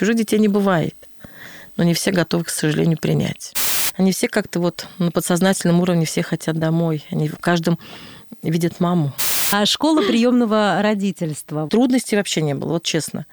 Чужих детей не бывает. Но не все готовы, к сожалению, принять. Они все как-то вот на подсознательном уровне все хотят домой. Они в каждом видят маму. А школа приемного родительства? Трудностей вообще не было, вот честно.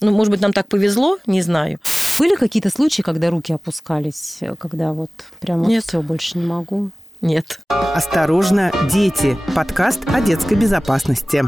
Ну, может быть, нам так повезло, не знаю. Были какие-то случаи, когда руки опускались, когда вот прямо Нет. все больше не могу? Нет. Осторожно, дети. Подкаст о детской безопасности.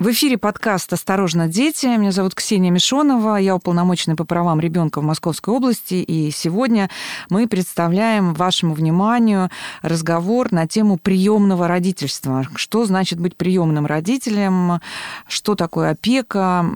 В эфире подкаст «Осторожно, дети». Меня зовут Ксения Мишонова. Я уполномоченный по правам ребенка в Московской области. И сегодня мы представляем вашему вниманию разговор на тему приемного родительства. Что значит быть приемным родителем? Что такое опека?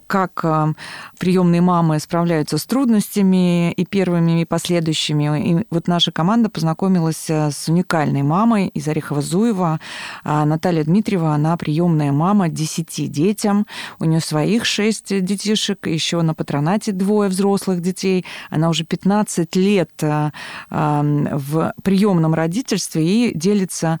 Как э, приемные мамы справляются с трудностями и первыми, и последующими? И вот наша команда познакомилась э, с уникальной мамой из Орехова-Зуева. А Наталья Дмитриева, она приемная мама 10 детям. У нее своих 6 детишек, еще на патронате двое взрослых детей. Она уже 15 лет э, в приемном родительстве и делится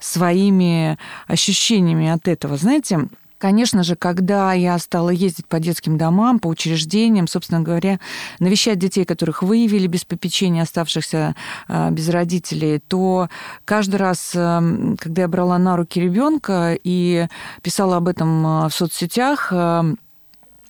своими ощущениями от этого. Знаете, Конечно же, когда я стала ездить по детским домам, по учреждениям, собственно говоря, навещать детей, которых выявили без попечения, оставшихся э, без родителей, то каждый раз, э, когда я брала на руки ребенка и писала об этом э, в соцсетях, э,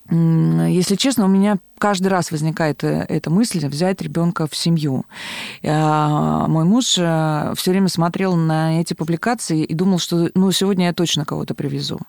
м, если честно, у меня каждый раз возникает э, эта мысль взять ребенка в семью. А, Мой муж все время смотрел на эти публикации и думал, что ну, сегодня я точно кого-то привезу.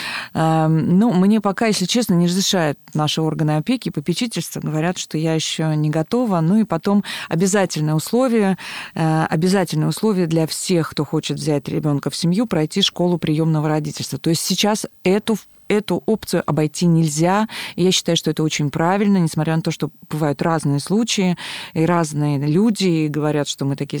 А, Ну, мне пока, если честно, не разрешают наши органы опеки и попечительства. Говорят, что я еще не готова. Ну и потом обязательное условие, э, обязательное условие для всех, кто хочет взять ребенка в семью, пройти школу приемного родительства. То есть сейчас эту эту опцию обойти нельзя. Я считаю, что это очень правильно, несмотря на то, что бывают разные случаи, и разные люди говорят, что мы такие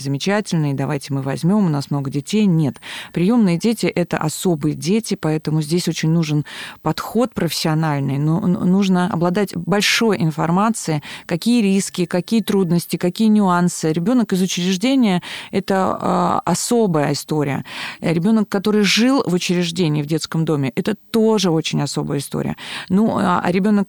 замечательные, давайте мы возьмем, у нас много детей. Нет. Приемные дети – это особые дети, поэтому здесь очень нужен подход профессиональный. Но нужно обладать большой информацией, какие риски, какие трудности, какие нюансы. Ребенок из учреждения – это а, особая история. Ребенок, который жил в учреждении, в детском доме, это тоже очень особая история. Ну, а ребенок,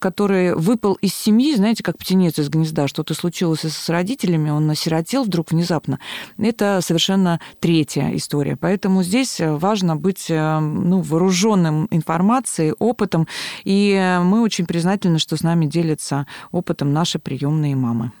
который выпал из семьи, знаете, как птенец из гнезда, что-то случилось с родителями, он осиротел вдруг внезапно, это совершенно третья история. Поэтому здесь важно быть ну, вооруженным информацией, опытом, и мы очень признательны, что с нами делятся опытом наши приемные мамы.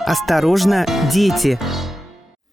Осторожно, дети.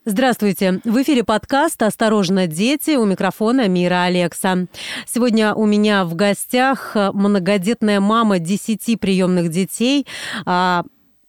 Здравствуйте. В эфире подкаст «Осторожно, дети». У микрофона Мира Алекса. Сегодня у меня в гостях многодетная мама 10 приемных детей, а,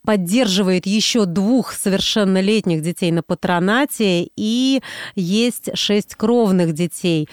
поддерживает еще двух совершеннолетних детей на патронате и есть шесть кровных детей.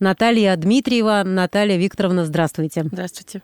Наталья Дмитриева. Наталья Викторовна, здравствуйте. Здравствуйте.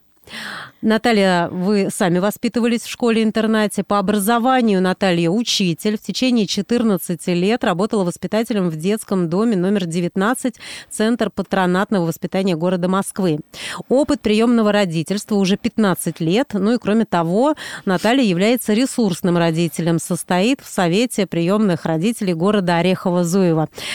Наталья, вы сами воспитывались в школе-интернате. По образованию Наталья учитель. В течение 14 лет работала воспитателем в детском доме номер 19, Центр патронатного воспитания города Москвы. Опыт приемного родительства уже 15 лет. Ну и кроме того, Наталья является ресурсным родителем. Состоит в Совете приемных родителей города Орехово-Зуево.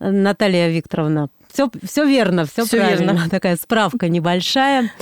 Наталья Викторовна, все, все верно, все, Всё правильно. верно. Такая справка небольшая.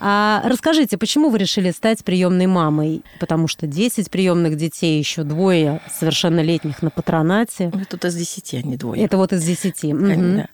А, расскажите, почему вы решили стать приемной мамой? Потому что 10 приемных детей, еще двое совершеннолетних на патронате. Ну, Тут из десяти, а не двое. Это вот из 10. Мгм. Да.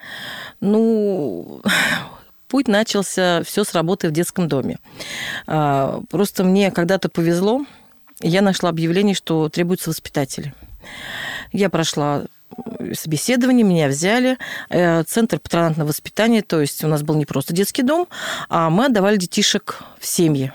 Ну, путь начался все с работы в детском доме. А, Просто мне когда-то повезло, я нашла объявление, что требуются воспитатели. Я прошла собеседование, меня взяли. Э, Центр патронатного воспитания, то есть у нас был не просто детский дом, а мы отдавали детишек в семьи.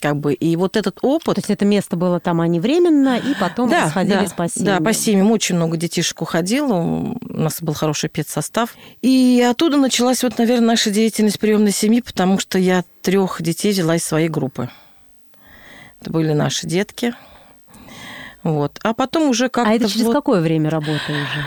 Как бы. И вот этот опыт... То есть это место было там, а не временно, и потом Да, расходились да, по семьям. Да, по семьям очень много детишек уходило. У нас был хороший педсостав. И оттуда началась вот, наверное, наша деятельность приемной семьи, потому что я трех детей взяла из своей группы. Это были наши детки. Вот. А потом уже как-то... А это через вот, какое время работы уже?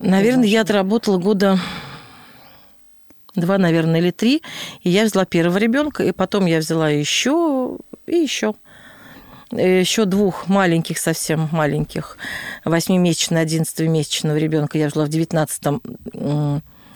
Наверное, я отработала года два, наверное, или три. И я взяла первого ребенка, и потом я взяла еще и еще. Еще двух маленьких, совсем маленьких, восьмимесячного, одиннадцатимесячного ребенка я взяла в девятнадцатом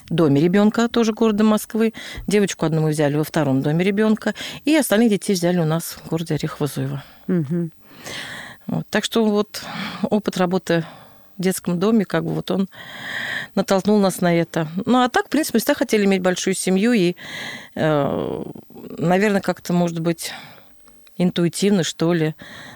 доме ребенка, тоже города Москвы. Девочку одну мы взяли во втором доме ребенка. И остальных детей взяли у нас в городе Орехово-Зуево. Мгм. Вот. Так что вот опыт работы в детском доме, как бы вот он натолкнул нас на это. Ну, а так, в принципе, мы всегда хотели иметь большую семью, и, э, наверное, как-то, может быть, интуитивно, что ли,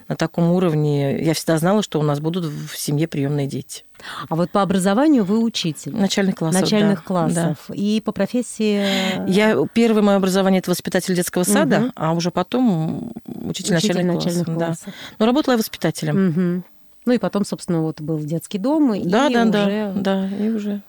на таком уровне. Я всегда знала, что у нас будут в семье приемные дети. А вот по образованию вы учитель. Начальных классов, начальных да, классов. И по профессии... да. Я, первое мое образование – это воспитатель детского сада, Мгм. а уже потом учитель, учитель начальных, начальных классов. Да. классов. Но работала я воспитателем. Мгм. Ну и потом, собственно, вот был детский дом, и Да, да, уже... да, да, и уже.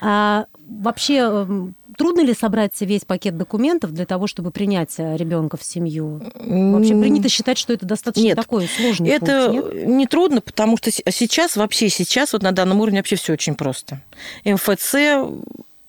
А вообще эм, трудно ли собрать весь пакет документов для того, чтобы принять ребенка в семью? Вообще принято считать, что это достаточно Нет. такой сложный Это путь, нет? не трудно, потому что сейчас, вообще сейчас, вот на данном уровне вообще все очень просто. МФЦ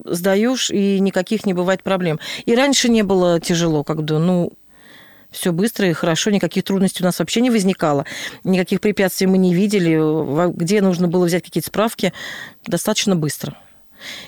сдаешь, и никаких не бывает проблем. И раньше не было тяжело, когда, ну, все быстро и хорошо, никаких трудностей у нас вообще не возникало, никаких препятствий мы не видели, где нужно было взять какие-то справки, достаточно быстро.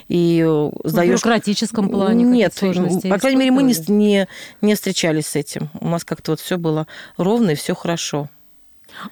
И э, В сдаешь бюрократическом плане Нет, сложности по крайней мере, мы не, не, не встречались с этим. У нас как-то вот все было ровно и все хорошо.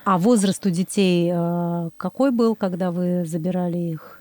А возраст у детей э, какой был, когда вы забирали их?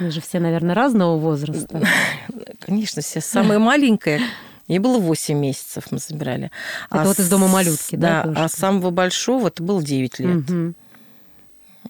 Они же все, наверное, разного возраста. Конечно, все. Самая маленькая, ей было 8 месяцев мы забирали. Это вот из дома с- малютки, да, Да, тоже? а самого большого это было 9 лет. Мгм.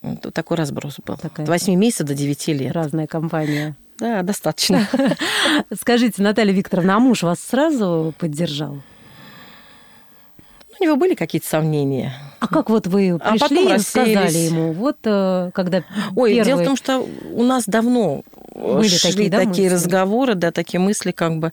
Вот такой разброс был. Такая. От 8 месяцев до 9 лет. Разная компания. Да, достаточно. Скажите, Наталья Викторовна, а муж вас сразу поддержал? У него были какие-то сомнения. А как вот вы А потом пришли и сказали ему, вот э, когда Ой, первый... дело в том, что у нас давно Были шли такие, да, такие мысли? разговоры, да, такие мысли, как бы.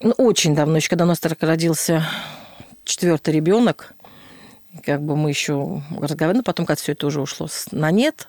Ну, очень давно, еще когда у нас только родился четвертый ребенок, как бы мы еще разговаривали, но потом, как все это уже ушло на нет,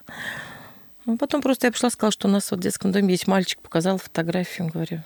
ну, потом просто я пришла, сказала, что у нас вот в детском доме есть мальчик, показала фотографию, говорю,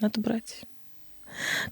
надо брать.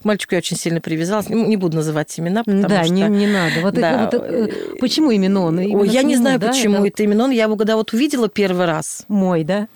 К мальчику я очень сильно привязалась. Не буду называть имена, потому Да, что... не, не надо. Вот, Да. вот, э, почему именно он? Именно Ой, я не знаю, да, почему это это именно он. Я его когда вот увидела первый раз, Мой, да?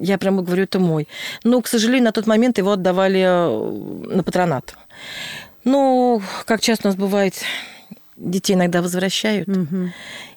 я прямо говорю, это мой. Но, к сожалению, на тот момент его отдавали э, на патронат. Ну, как часто у нас бывает, детей иногда возвращают, Мгм.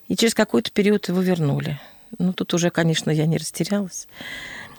и через какой-то период его вернули. Ну, тут уже, конечно, я не растерялась.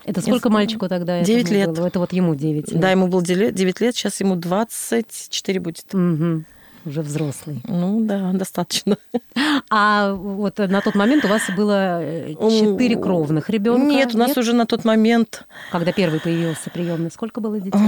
Это сколько мальчику тогда? Девять этому лет. было? Это вот ему 9 лет. Да, ему было 9 лет, сейчас ему 24 будет. Мгм. Уже взрослый. Ну, да, достаточно. А вот на тот момент у вас было э, четыре М, кровных ребенка. Нет, у нас уже на тот момент, Когда первый появился приемный, сколько было детей?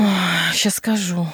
сейчас скажу,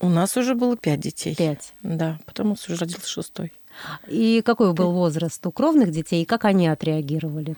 у нас уже было 5 детей. Пять. Да, потом у нас уже родился шестой. И какой был возраст у кровных детей, и как они отреагировали?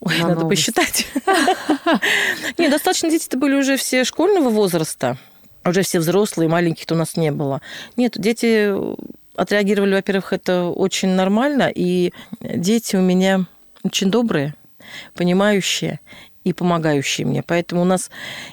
Ой, на надо новость. посчитать. Не, достаточно дети-то были уже все школьного возраста. Уже все взрослые, маленьких-то у нас не было. Нет, дети отреагировали, во-первых, это очень нормально, и дети у меня очень добрые, понимающие и помогающие мне. Поэтому у нас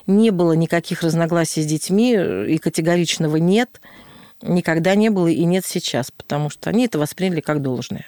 не было никаких разногласий с детьми, и категоричного нет, никогда не было и нет сейчас, потому что они это восприняли как должное.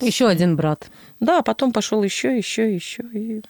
Еще один брат. Да, а потом пошел еще, еще, еще. И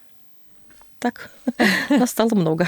так нас стало много.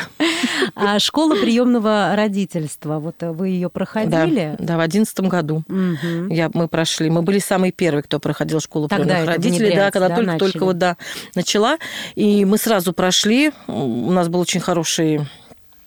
А школа приемного родительства, вот э, вы ее Да, проходили? да, в одиннадцатом году. Мгм. Я, мы прошли, мы были самые первые, кто проходил школу Тогда приемных родителей, да, когда да, только-только начали? вот, да, начала. И мы сразу прошли. У нас был очень хороший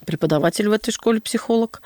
преподаватель в этой школе, психолог.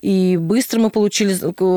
И быстро мы получили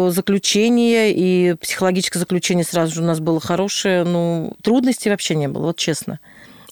заключение, и психологическое заключение сразу же у нас было хорошее. Ну, трудностей вообще не было, вот честно.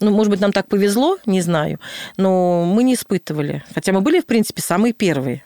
Ну, может быть, нам так повезло, не знаю, но мы не испытывали. Хотя мы были, в принципе, самые первые,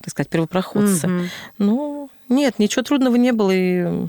так сказать, первопроходцы. Мгм. Ну, нет, ничего трудного не было, и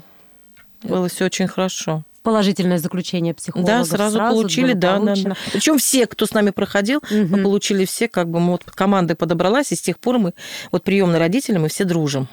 было все очень хорошо. Положительное заключение психолога. Да, сразу, получили, да, да, да. Причем все, кто с нами проходил, мы Мгм. получили все, как бы мы вот команда подобралась, и с тех пор мы, вот приемные родители, мы все дружим.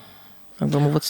Как бы мы вот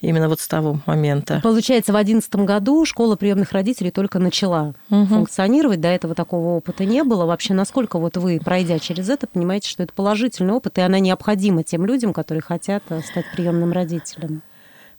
именно вот с того момента. Получается, в одиннадцатом году школа приемных родителей только начала Мгм. функционировать. До этого такого опыта не было. Вообще, насколько вот вы, пройдя через это, понимаете, что это положительный опыт, и она необходима тем людям, которые хотят э, стать приемным родителем?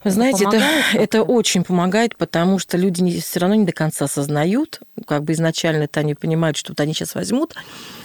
Вы знаете, это, это очень помогает, потому что люди не, все равно не до конца осознают, как бы изначально это они понимают, что вот они сейчас возьмут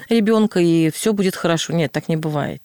ребенка и все будет хорошо. Нет, так не бывает.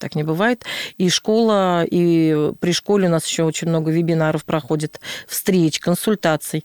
Так не бывает. И школа, и при школе у нас еще очень много вебинаров проходит, встреч, консультаций.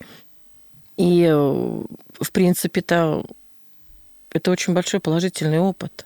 И, э, в принципе, это, это очень большой положительный опыт.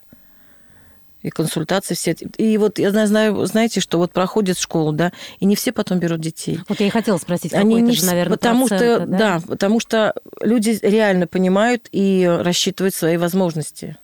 И консультации все. И вот я знаю- знаете, что вот проходят школу, да, и не все потом берут детей. Вот я и хотела спросить, Они какой-то не же, наверное, потому процент, что да? потому что люди реально понимают и рассчитывают свои возможности.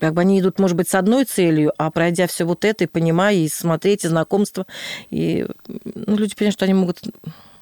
Как бы они идут, может быть, с одной целью, а пройдя все вот это и понимая, и смотреть, и знакомство, и ну, люди понимают, что они могут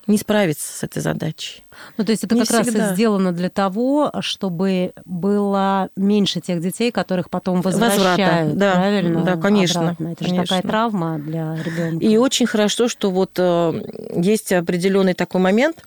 не справиться с этой задачей. Ну, то есть это Не как раз и всегда. сделано для того, чтобы было меньше тех детей, которых потом Возврата, возвращают, да. правильно? Да, конечно, обратно. Это же такая конечно. травма для ребенка. И очень хорошо, что вот э, есть определенный такой момент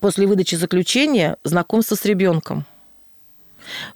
после выдачи заключения знакомство с ребенком.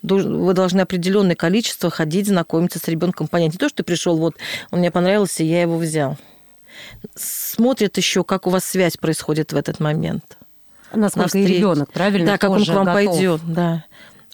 Вы должны определенное количество ходить, знакомиться с ребенком, понять. Не то, что ты пришел, вот он мне понравился, я его взял. Смотрят еще, как у вас связь происходит в этот момент. Насколько и ребенок, правильно? да, как он тоже к вам готов. пойдет, да.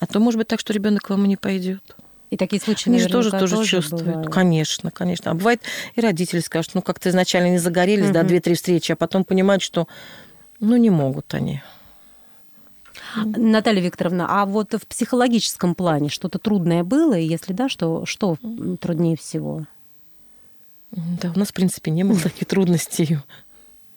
А то может быть так, что ребенок к вам и не пойдет. И такие случаи Они же тоже, наверняка тоже чувствуют. бывают. Конечно, конечно. А бывает и родители скажут, ну как-то изначально не загорелись, да, Мгм. две-три встречи, а потом понимают, что ну не могут они. Наталья Викторовна, а вот в психологическом плане что-то трудное было? И если да, что, что труднее всего? Да, у нас, в принципе, не было таких трудностей.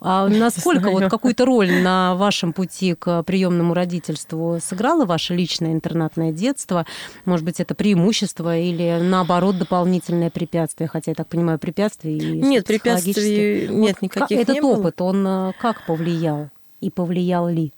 А насколько вот какую-то роль на вашем пути к приемному родительству сыграло ваше личное интернатное детство? Может быть, это преимущество или наоборот дополнительное препятствие? Хотя я так понимаю, препятствий и Нет, препятствий нет никаких ка- Этот не было. опыт, он э, как повлиял и повлиял ли?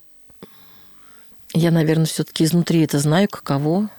Я, наверное, все-таки изнутри это знаю, каково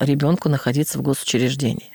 ребенку находиться в госучреждении.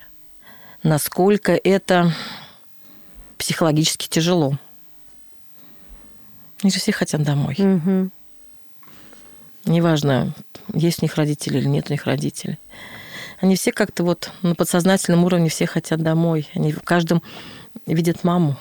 Насколько это психологически тяжело. Они же все хотят домой. Мгм. Неважно, есть у них родители или нет у них родителей. Они все как-то вот на подсознательном уровне все хотят домой. Они в каждом видят маму.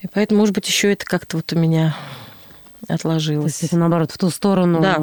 И поэтому, может быть, еще это как-то вот у меня То отложилось. есть это наоборот в ту сторону, Да.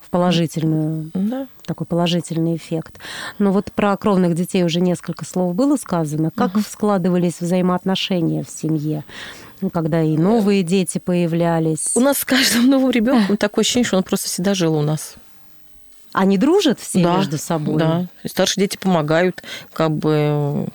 в положительную Да. такой положительный эффект. Но вот про кровных детей уже несколько слов было сказано. Как складывались взаимоотношения в семье? Когда и новые дети появлялись. У нас с каждым новым ребенком такое ощущение, что он просто всегда жил у нас. Они дружат все да, между собой? Да. И старшие дети помогают, как бы.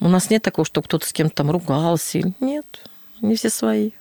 У нас нет такого, что кто-то с кем-то там ругался. Нет, они все свои.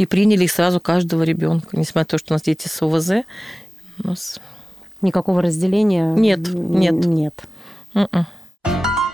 И приняли их сразу каждого ребенка, несмотря на то, что у нас дети с ОВЗ. У нас... Никакого разделения? Нет, нет. Нет. м-м.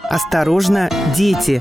Осторожно, дети.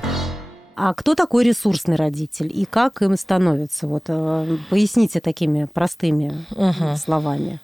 А кто такой ресурсный родитель и как им становится? Вот э, поясните такими простыми Мгм. словами.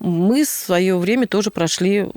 Мы в свое время тоже прошли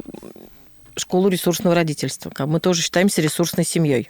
школу ресурсного родительства. Мы тоже считаемся ресурсной семьей.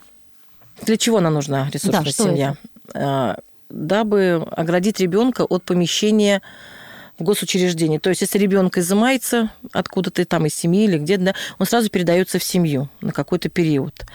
Для чего нам нужна ресурсная Да, семья? А, Дабы оградить ребенка от помещения в госучреждение. То есть, если ребенок изымается откуда-то там из семьи или где-то, да, он сразу передается в семью на какой-то период.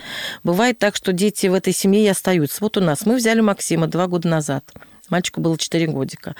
Бывает так, что дети в этой семье и остаются. Вот у нас мы взяли Максима два года назад. Мальчику было 4 годика.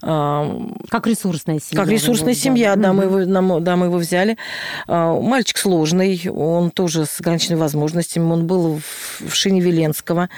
Как ресурсная семья? как ресурсная семья, да, мы его, нам- да, мы его взяли. А, Мальчик сложный, он тоже с ограниченными возможностями. Он был в, в шине Веленского.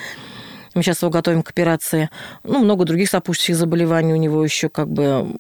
Мы сейчас его готовим к операции. Ну, много других сопутствующих заболеваний у него еще как бы.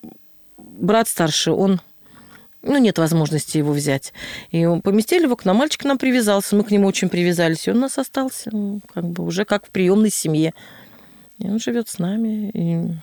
Брат старший, он ну, нет возможности его взять. И он- поместили его к нам, мальчик к нам привязался, мы к нему очень привязались, и он у нас остался, ну, как бы уже как в приемной семье. И он живет с нами. И...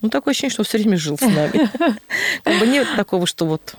Ну, такое ощущение, что все время жил с нами. Как бы нет такого, что вот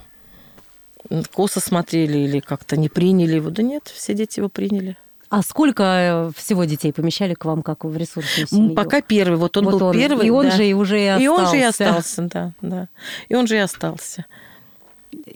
косо смотрели или как-то не приняли его. Да нет, все дети его приняли. А сколько э, всего детей помещали к вам, как в ресурсную семью? Пока первый, вот он Вот был первый. И он да. же и уже и остался. И он же и остался, да, да. И он же и остался.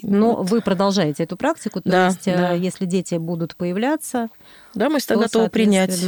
Но вы продолжаете эту практику, то Да, есть, э, да. если дети будут появляться, Да, мы всегда то, готовы принять.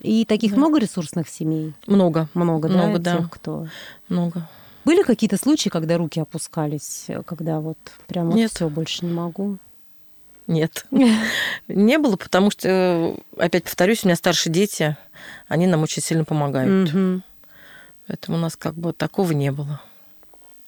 И таких много ресурсных семей? Много, Много, Много, да, да. тех, кто... много. Были какие-то случаи, когда руки опускались, э, когда вот прямо Нет. все больше не могу? Нет. Не было, потому что, опять повторюсь, у меня старшие дети, они нам очень сильно помогают. Поэтому у нас как бы такого не было.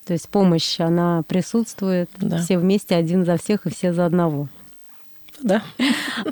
То есть помощь, она присутствует, Да. все вместе, один за всех и все за одного. Да.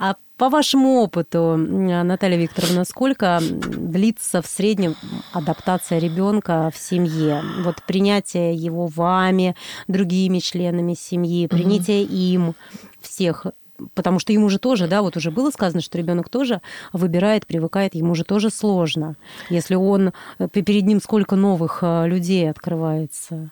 А по вашему опыту, Наталья Викторовна, сколько длится в среднем адаптация ребенка в семье? Вот принятие его вами, другими членами семьи, принятие им всех Потому что ему же тоже, да, вот уже было сказано, что ребенок тоже выбирает, привыкает, ему же тоже сложно. Если он э, перед ним сколько новых э, людей открывается.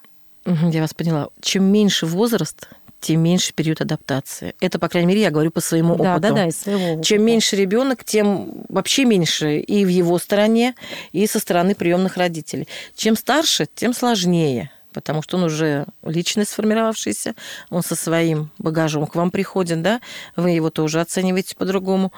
Я вас поняла. Чем меньше возраст, тем меньше период адаптации. Это, по крайней мере, я говорю по своему Да, опыту. да, да, из своего опыта. Чем меньше ребенок, тем вообще меньше и в его стороне, и со стороны приемных родителей. Чем старше, тем сложнее, потому что он уже личность сформировавшаяся, он со своим багажом к вам приходит, да, вы его тоже оцениваете по-другому,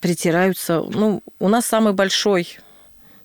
притираются. Ну, у нас самый большой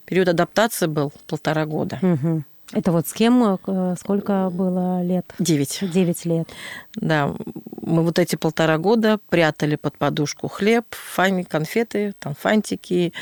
период адаптации был полтора года. Мгм. Это вот с кем э, сколько было лет? Девять. Девять лет. Да, мы вот эти полтора года прятали под подушку хлеб, фани, конфеты, там фантики,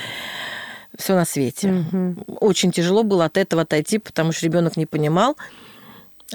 все на свете. Мгм. Очень тяжело было от этого отойти, потому что ребенок не понимал,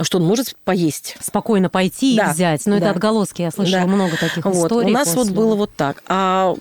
что он может поесть. Спокойно пойти Да, и взять. Но да. это отголоски. Я слышала Да. много таких Вот. историй. У нас вот после. было вот так. А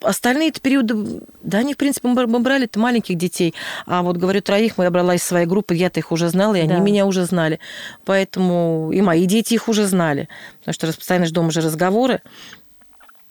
остальные периоды, да, они, в принципе, мы брали-то маленьких детей. А вот, говорю, троих мы я брала из своей группы, я-то их уже знала, и они Да. меня уже знали. Поэтому и мои дети их уже знали. Потому что постоянно же дома же разговоры.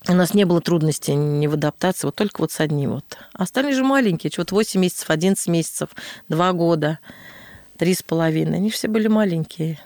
У нас не было трудностей ни в адаптации, вот только вот с одним вот. А остальные же маленькие, вот 8 месяцев, 11 месяцев, 2 года, три с половиной. Они все были маленькие.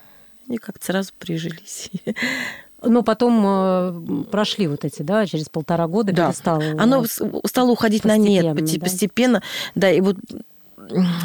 Они как-то сразу прижились. Но потом э, прошли вот эти, да, через полтора года Да. перестало. Оно с- стало уходить на нет да. постепенно. Да, и вот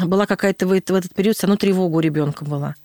была какая-то в этот, период все равно тревога у ребенка была.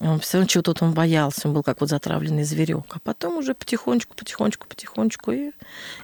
Он все равно чего-то он боялся, он был как вот затравленный зверек. А потом уже потихонечку, потихонечку, потихонечку, и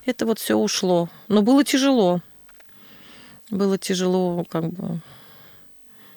это вот все ушло. Но было тяжело. Было тяжело, как бы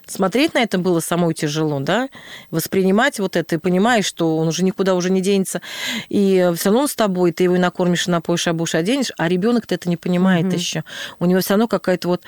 смотреть на это было самой тяжело, да, воспринимать вот это и понимаешь, что он уже никуда уже не денется, и все равно он с тобой, ты его и накормишь, и напоишь, обуешь, оденешь, а ребенок-то это не понимает Мгм. еще. У него все равно какая-то вот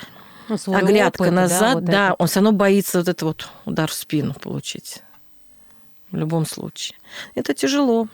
Ну, оглядка опыт, да, назад, вот да, это. он все равно боится вот это вот удар в спину получить. В любом случае. Это тяжело.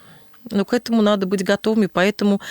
Но к этому надо быть готовыми, поэтому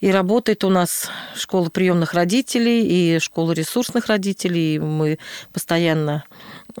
и работает у нас школа приемных родителей, и школа ресурсных родителей. Мы постоянно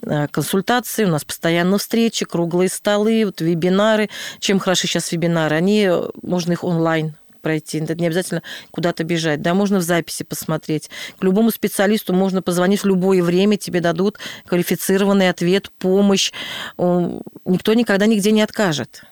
э, консультации, у нас постоянно встречи, круглые столы, вот вебинары. Чем хороши сейчас вебинары? Они, э, можно их онлайн пройти. Это не обязательно куда-то бежать. Да, можно в записи посмотреть. К любому специалисту можно позвонить в любое время, тебе дадут квалифицированный ответ, помощь. Никто никогда нигде не откажет.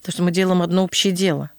Потому что мы делаем одно общее дело.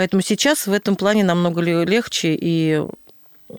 Поэтому сейчас в этом плане намного ле- легче и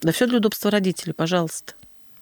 да все для удобства родителей, пожалуйста.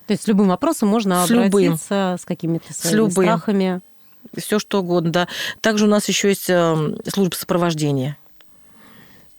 То есть с любым вопросом можно С любым. обратиться с какими-то своими любым. страхами. Все что угодно, да. Также у нас еще есть э, служба сопровождения.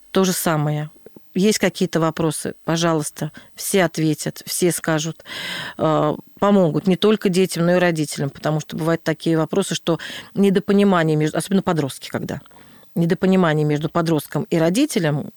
То же самое. Есть какие-то вопросы, пожалуйста, все ответят, все скажут, э, помогут не только детям, но и родителям, потому что бывают такие вопросы, что недопонимание между, особенно подростки, когда недопонимание между подростком и родителем,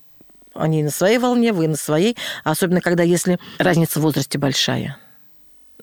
они на своей волне, вы на своей, особенно когда если разница в возрасте большая.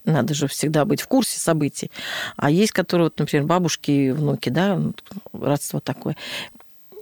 Надо же всегда быть в курсе событий. А есть, которые, вот, например, бабушки и внуки, да, ну, родство такое.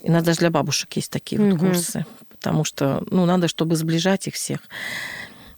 И нас даже для бабушек есть такие вот Мгм. курсы. Потому что, ну, надо, чтобы сближать их всех.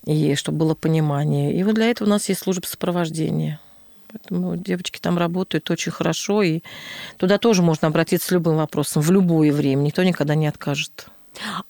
И чтобы было понимание. И вот для этого у нас есть служба сопровождения. Поэтому девочки там работают очень хорошо. И туда тоже можно обратиться с любым вопросом в любое время. Никто никогда не откажет.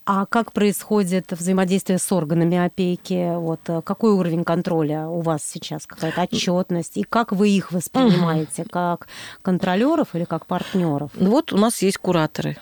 А как происходит взаимодействие с органами опеки? Вот э, какой уровень контроля у вас сейчас? Какая-то отчетность? И как вы их воспринимаете? Как контролеров или как партнеров? Ну вот у нас есть кураторы.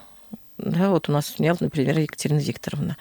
Да, вот у нас, меня, например, Екатерина Викторовна.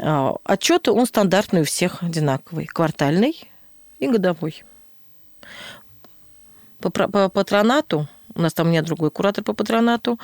А, Отчеты, он стандартный у всех одинаковый. Квартальный и годовой. По, по патронату, у нас там нет другой куратор по патронату,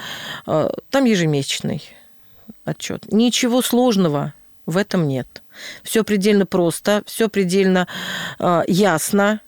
а, там ежемесячный отчет. Ничего сложного в этом нет. Все предельно просто, все предельно а, ясно,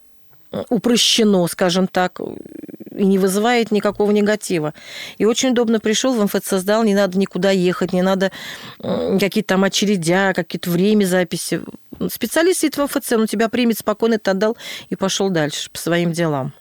упрощено, скажем так. и не вызывает никакого негатива. И очень удобно пришел в МФЦ сдал, не надо никуда ехать, не надо какие-то там очередя, какие-то время записи. Специалист сидит в МФЦ, он тебя примет спокойно, ты отдал и пошел дальше по своим делам.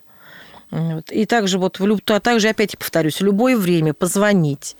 Вот. И также вот, а также опять повторюсь, в любое время позвонить,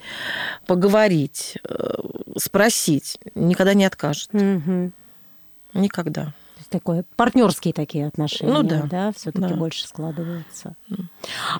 поговорить, э, спросить, никогда не откажет. Угу. Никогда такое партнерские такие отношения, ну, да, да все-таки да. больше складываются.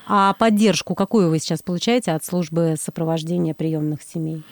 А поддержку какую вы сейчас получаете от службы сопровождения приемных семей?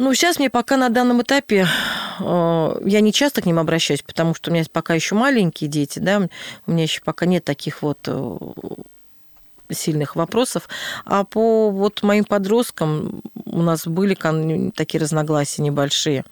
Ну, сейчас мне пока на данном этапе э, я не часто к ним обращаюсь, потому что у меня пока еще маленькие дети, да, у меня еще пока нет таких вот э, сильных вопросов. А по вот моим подросткам у нас были такие разногласия небольшие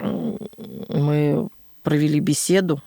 мы провели беседу.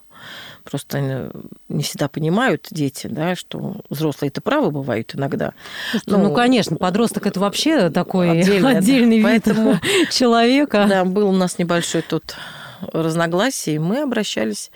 Просто не всегда понимают дети, да, что взрослые это правы бывают иногда. Ну, ну, конечно, подросток это вообще такой отдельный, отдельный вид Поэтому, человека. Да, был у нас небольшой тут разногласие, и мы обращались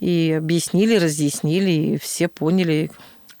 и объяснили, разъяснили, и все поняли,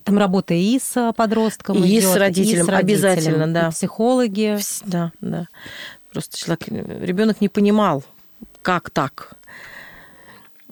там работа и с подростком, и, идет, с, родителем, и с родителем, обязательно, да. И психологи. Да, да. Просто человек, ребенок не понимал, как так?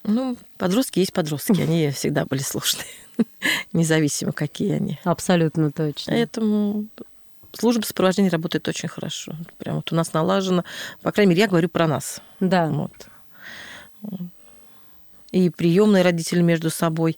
Ну, подростки есть подростки, они всегда были сложные, независимо какие они. Абсолютно точно. Поэтому служба сопровождения работает очень хорошо. Прям вот у нас налажено, по крайней мере, я говорю про нас. Да. Вот. И приемные родители между собой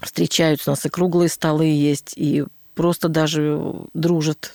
встречаются, у нас и круглые столы есть, и просто даже дружат.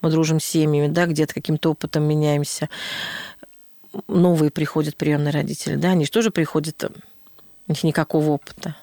Мы дружим с семьями, да, где-то каким-то опытом меняемся новые приходят приемные родители, да, они же тоже приходят, э, у них никакого опыта.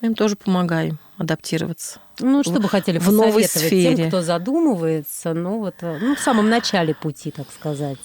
Мы им тоже помогаем адаптироваться. Ну, что бы хотели в новой сфере. тем, кто задумывается, ну, вот, э, ну, в самом начале пути, так сказать,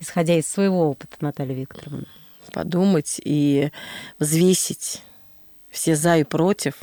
исходя из своего опыта, Наталья Викторовна? Подумать и взвесить все за и против,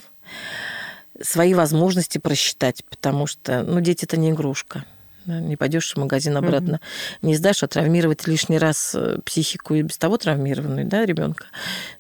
свои возможности просчитать, потому что, ну, дети это не игрушка. Не пойдешь в магазин обратно, mm-hmm. не сдашь, а травмировать лишний раз э, психику и без того травмированную, да, ребенка.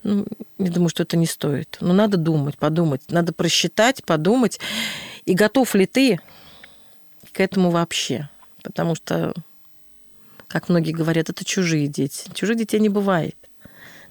Ну, я думаю, что это не стоит. Но надо думать, подумать, надо просчитать, подумать. И готов ли ты к этому вообще? Потому что, как многие говорят, это чужие дети. Чужих детей не бывает.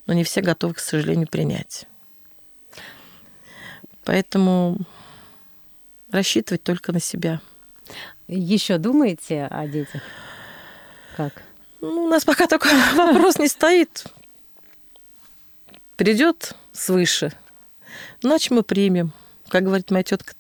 Но не все готовы, к сожалению, принять. Поэтому рассчитывать только на себя. Еще думаете о детях? Как? Ну, у нас пока такой вопрос не стоит. Придет свыше, значит, мы примем. Как говорит моя тетка,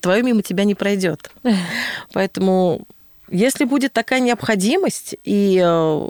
твое мимо тебя не пройдет. Поэтому, если будет такая необходимость, и э,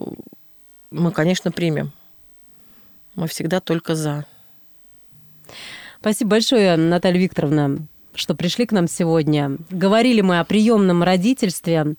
мы, конечно, примем. Мы всегда только за. Спасибо большое, Наталья Викторовна что пришли к нам сегодня. Говорили мы о приемном родительстве.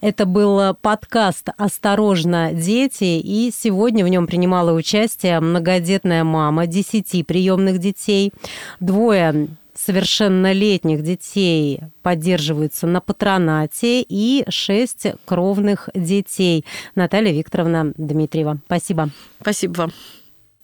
Это был подкаст «Осторожно, дети», и сегодня в нем принимала участие многодетная мама десяти приемных детей, двое совершеннолетних детей поддерживаются на патронате и шесть кровных детей. Наталья Викторовна Дмитриева. Спасибо. Спасибо вам.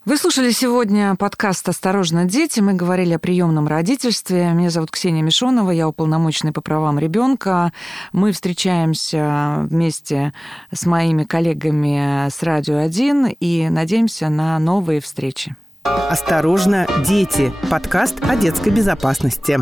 Вы слушали сегодня подкаст «Осторожно, дети». Мы говорили о приемном родительстве. Меня зовут Ксения Мишонова, я уполномоченный по правам ребенка. Мы встречаемся вместе с моими коллегами с «Радио 1» и надеемся на новые встречи. «Осторожно, дети» – подкаст о детской безопасности.